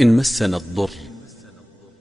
إن مسنا الضر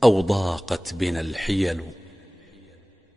أو ضاقت بنا الحيل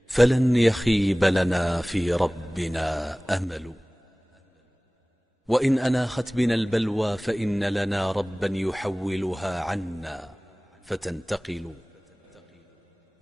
فلن يخيب لنا في ربنا أمل. وإن أناخت بنا البلوى فإن لنا ربا يحولها عنا فتنتقل.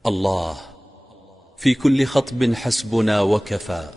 الله في كل خطب حسبنا وكفى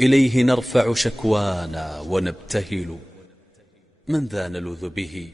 إليه نرفع شكوانا ونبتهل. من ذا نلذ به؟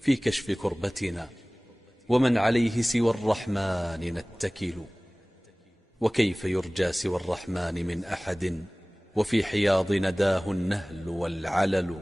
في كشف كربتنا ومن عليه سوى الرحمن نتكل. وكيف يرجى سوى الرحمن من أحد وفي حياض نداه النهل والعلل.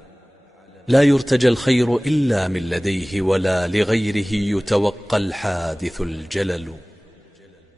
لا يرتجى الخير إلا من لديه ولا لغيره يتوقى الحادث الجلل.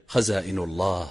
خزائن الله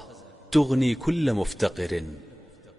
تغني كل مفتقر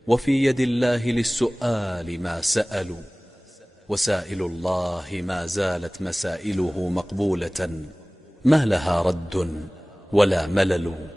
وفي يد الله للسؤال ما سألوا. وسائل الله ما زالت مسائله مقبولة. ما لها رد ولا ملل.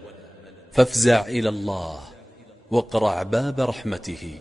فافزع إلى الله واقرع باب رحمته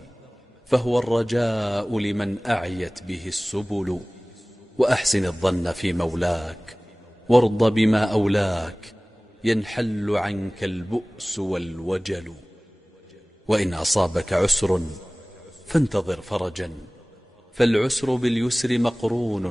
فهو الرجاء لمن أعيت به السبل. وأحسن الظن في مولاك وارض بما أولاك ينحل عنك البؤس والوجل. وإن أصابك عسر فانتظر فرجا. فالعسر باليسر مقرون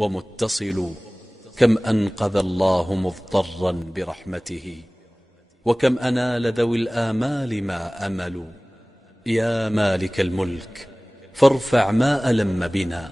ومتصل كم أنقذ الله مضطرا برحمته وكم أنال ذوي الآمال ما أملوا. يا مالك الملك فارفع ما ألم بنا.